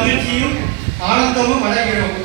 மகிழ்ச்சியும் ஆனந்தமும் அடைகிறோம்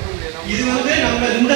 இது வந்து நம்ம இந்த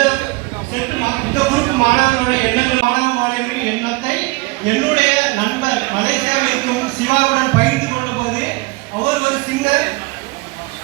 செட்டு இந்த குரூப் மாணவர்களோட எண்ணங்கள் மாணவ மாணவர்களின் எண்ணத்தை என்னுடைய நண்பர் மலேசியாவில் இருக்கும் சிவாவுடன் பகிர்ந்து கொண்ட போது அவர் ஒரு சிங்கர்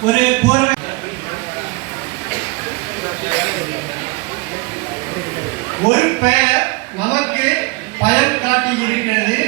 ஒரு போர்வை. ஒரு பெயர் நமக்கு பயன் காட்டி இருக்கிறது.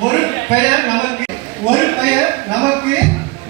ஒரு பெயர் நமக்கு ஒரு பெயர் நமக்கு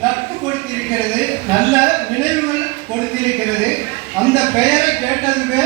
நட்பு கொடுத்திருக்கிறது நல்ல நினைவுகள் கொடுத்திருக்கிறது. அந்த பெயரை கேட்டதுமே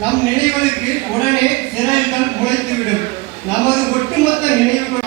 நம் நினைவுகளுக்கு உடனே சிறைகள் முளைத்துவிடும். நமது ஒட்டுமொத்த நினைவுகள்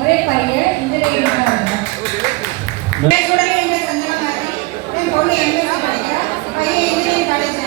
ஒரே பையன் இன்ஜினியரிங் இருக்காங்க. பொண்ணு எம்எஸ்சி படிக்கிறா. பையன் இன்ஜினியரிங் காலேஜ்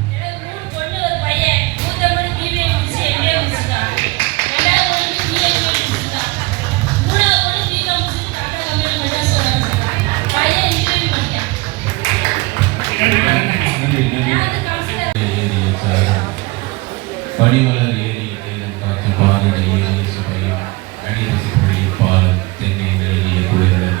பனிமலர் ஏறி தேனம் காத்து பாரிட ஏரி சுவையும். அடிரசி புள்ளி பால் தென்னை நெருங்கிய குளிரல்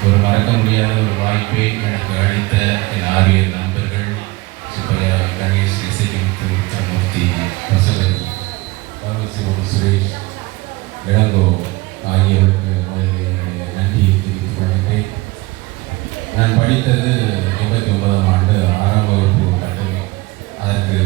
ஒரு மறக்க முடியாத ஒரு வாய்ப்பை எனக்கு அளித்த என் ஆர்வியர் நண்பர்கள் சுப்பையா கணேஷ் இசைக்கு மூர்த்தி வசகன் பரமசிவம் சுரேஷ் இளங்கோ ஆகியோருக்கு நன்றியை தெரிவித்துக் கொள்கிறேன் நான் படித்தது எண்பத்தி ஒன்பதாம் ஆண்டு ஆறாம் வகுப்பு கட்டணி. அதற்கு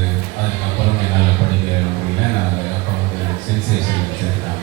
அதுக்கப்புறம் என்னால் படிக்க முடியல. நான் அப்போ வந்து சென்சேஷன் சேர்த்தேன்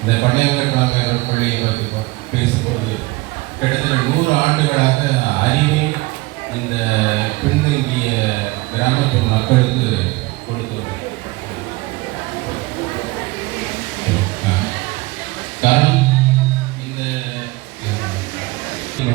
இந்த பள்ளியவர் நாங்கள் பள்ளியை பற்றி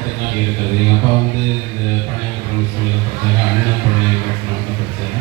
மட்டும்தான் இருக்கிறது. எங்கள் அப்பா வந்து இந்த பழைய ஸ்கூலில் படித்தாங்க அண்ணன் பழைய கட்டணம் படித்தாங்க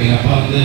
எங்கள் அப்பா வந்து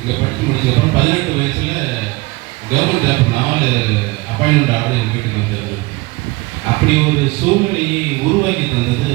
இங்கே படித்து முடிச்சதுக்கப்புறம் பதினெட்டு வயசில் கவர்மெண்ட் ஜாப் நாலு அப்பாயின்மெண்ட் ஆர்டர் எங்கள் வீட்டுக்கு வந்தது. அப்படி ஒரு சூழ்நிலையை உருவாக்கி தந்தது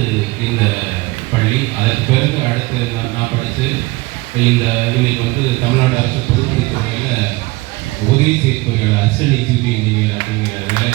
இந்த பள்ளி. அதற்கு பிறகு அடுத்து நான் நான் படித்து இந்த இன்னைக்கு வந்து தமிழ்நாடு அரசு பொதுப்பணித்துறையில் உதவி செய்யக்கூடிய அசிஸ்டன்ட் எக்ஸிக்யூட்டிவ் இன்ஜினியர் அப்படிங்கிற வேலை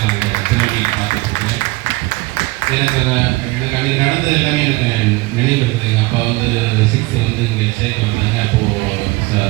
எனக்கு அங்க- எனக்கு அன்றைக்கி நடந்தது எல்லாமே எனக்கு நினைவுபடுத்துது எங்கள் அப்பா வந்து சிக்ஸ்த்து வந்து இங்கே சேர்க்க வந்தாங்க அப்போது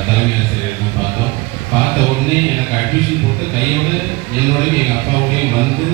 தலைமை ஆசிரியர் தான் பார்த்தோம் பார்த்த உடனே எனக்கு அட்மிஷன் போட்டு கையோடு என்னோடையும் எங்கள் அப்பாவோடையும் வந்து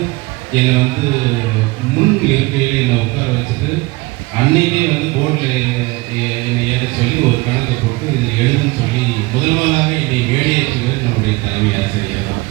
என்னை வந்து முன் இருக்கையில் என்னை உட்கார வச்சுட்டு அன்னைக்கே வந்து போர்டில் என்னை ஏற சொல்லி ஒரு கணக்கை போட்டு இதில் எழுதுன்னு சொல்லி முதல்வராக என்னை மேடையேற்றுவது நம்முடைய தலைமை ஆசிரியர் தான்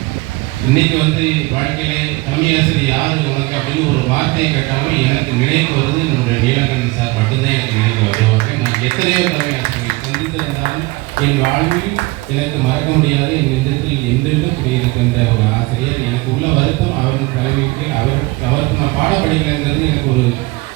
இன்றைக்கி வந்து வாழ்க்கையிலே தலைமை ஆசிரியர் யாரு உனக்கு அப்படின்னு ஒரு வார்த்தையை கேட்டாலும் எனக்கு நினைவு வருது என்னுடைய நீலகண்டன் சார் மட்டும்தான் எனக்கு நினைவு வருவாங்க நான் எத்தனையோ தலைமை சந்தித்திருந்தாலும் என் வாழ்வில் எனக்கு மறக்க முடியாத. என் நெஞ்சத்தில் என்றென்றும் குடியிருக்கின்ற ஒரு ஆசிரியர். எனக்கு உள்ள வருத்தம் அவரின் தலைமைக்கு அவர் அவருக்கு நான் பாட படிக்கலைங்கிறது எனக்கு ஒரு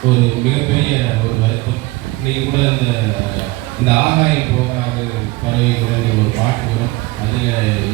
ஒரு மிகப்பெரிய ஒரு வருத்தம். இன்னைக்கு கூட அந்த இந்த ஆகாயம் போகாது பறவை கூட ஒரு பாட்டு வரும். அதில்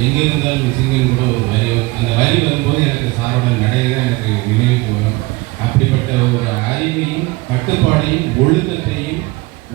எங்கே இருந்தாலும் சிங்கன் கூட ஒரு வரி அந்த வரி வரும்போது எனக்கு சாரோட நடை தான் எனக்கு நினைவு வரும் அப்படிப்பட்ட ஒரு அறிவையும் கட்டுப்பாடையும் ஒழுக்கத்தையும்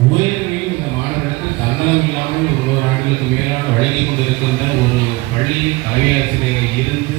உயர்வையும் இந்த மாணவர்களுக்கு தன்னலம் இல்லாமல் ஒரு நூறு ஆண்டுகளுக்கு மேலாக வழங்கி கொண்டிருக்கின்ற ஒரு பள்ளியில் தலைமையாசிரியர் இருந்து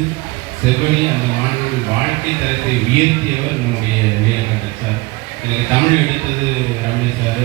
செவ்வழி அந்த மாணவர்கள் வாழ்க்கை தரத்தை உயர்த்தியவர் நம்முடைய நீலகண்டன் சார். எனக்கு தமிழ் எடுத்தது Ramesh sir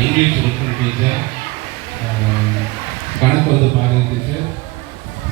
English work teacher கணக்கு வந்து பாரதி டீச்சர்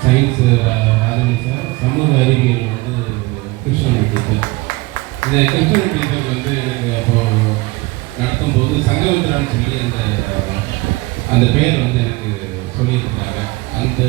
சயின்ஸ் ராதவி சார் சமூக அறிவியல் வந்து கிருஷ்ணன் டீச்சர் இந்த கல்ச்சுரல் டீச்சர் வந்து எனக்கு அப்போ நடத்தும் போது சங்கமித்ரான்னு சொல்லி அந்த அந்த பேர் வந்து எனக்கு சொல்லியிருந்தாங்க அந்த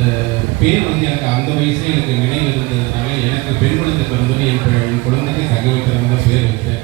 பேர் வந்து எனக்கு அந்த வயசுல எனக்கு நினைவு இருந்ததுனால எனக்கு பெண் குழந்தை பிறந்தது என் என் குழந்தைக்கு சங்கமித்ரான் தான் பேர் வச்சேன்.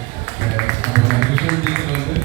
அப்புறம் அந்த கிருஷ்ணன் டீச்சர் வந்து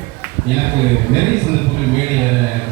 எனக்கு நிறைய சந்தர்ப்பங்கள் மேடையில்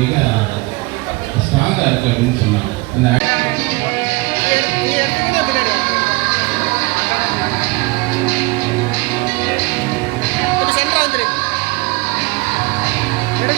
மிக ஸ்ட்ராங்காக இருக்குது அப்படின்னு சொன்னாங்க. இந்த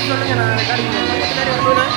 சொல்லுங்க நான் ரெக்கார்டிங் பண்ணுறேன்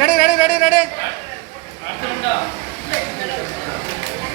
ரெடி ரெடி ரெடி ரெடி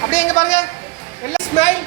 அப்படியே இங்க பாருங்க. எல்லாம் ஸ்மைல்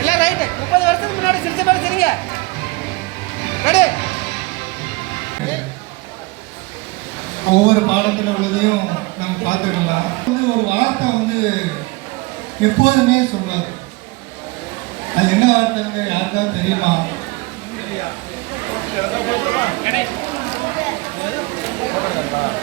எல்லாம் ரைட் முப்பது வருஷத்துக்கு முன்னாடி சிரிச்ச மாதிரி சரிங்க. ரெடி ஒவ்வொரு பாடத்தில் உள்ளதையும் நம்ம பார்த்துக்கலாம். வந்து ஒரு வார்த்தை வந்து எப்போதுமே சொல்வார் அது என்ன வார்த்தைங்க யாருக்காவது தெரியுமா?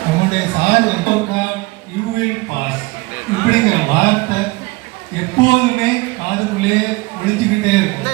நம்முடைய சார் யூ வில் பாஸ். இப்படிங்கிற வார்த்தை எப்போதுமே காதுக்குள்ளே ஒழிச்சுக்கிட்டே இருக்கும்.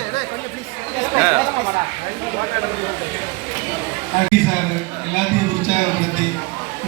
அடி சார் எல்லாத்தையும் உற்சாகப்படுத்தி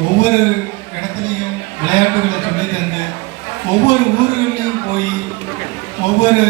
ஒவ்வொரு இடத்துலையும் விளையாட்டுகளை சொல்லி தந்து ஒவ்வொரு ஊர்களிலையும் போய் ஒவ்வொரு